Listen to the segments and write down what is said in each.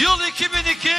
Yıl 2002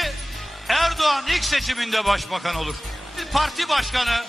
Erdoğan ilk seçiminde başbakan olur. Bir parti başkanı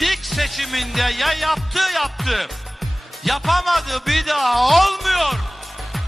ilk seçiminde ya yaptı yaptı. Yapamadı bir daha olmuyor.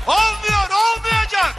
Olmuyor olmayacak.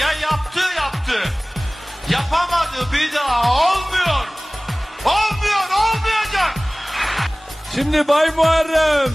Ya yaptı yaptı. Yapamadı bir daha olmuyor. Olmuyor olmayacak. Şimdi Bay Muharrem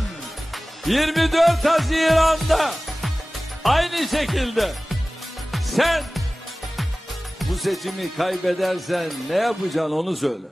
24 Haziran'da aynı şekilde sen bu seçimi kaybedersen ne yapacaksın onu söyle.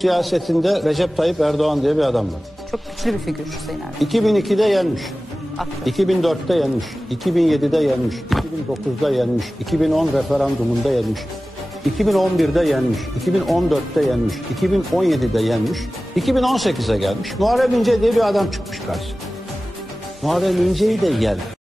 Siyasetinde Recep Tayyip Erdoğan diye bir adam var. Çok güçlü bir figür Hüseyin Erbil. 2002'de yenmiş. Haklı. 2004'te yenmiş. 2007'de yenmiş. 2009'da yenmiş. 2010 referandumunda yenmiş. 2011'de yenmiş. 2014'te yenmiş. 2017'de yenmiş. 2018'e gelmiş. Muharrem İnce diye bir adam çıkmış karşısına. Muharrem İnce'yi de yer.